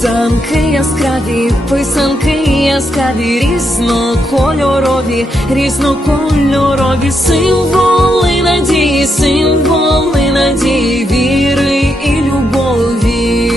Писанки яскраві, писанки яскраві, різнокольорові, різнокольорові, символи надії, символи надії, віри і любові.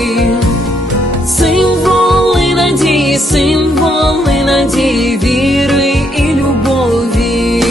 Символи надії, символи надії, віри і любові.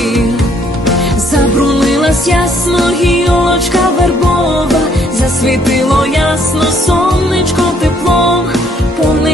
Забрунилась ясно гілочка вербова, засвітило ясно сонечко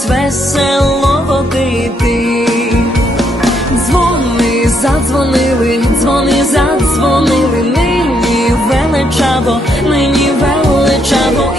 гаївки весело водити. Дзвони задзвонили, дзвони задзвонили, нині величаво, нині величаво,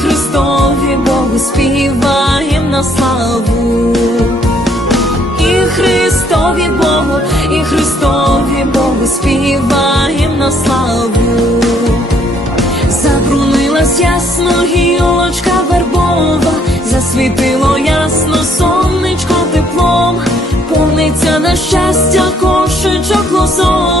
засвітило ясно сонечко теплом, повниться на щастя кошечок здоров'я,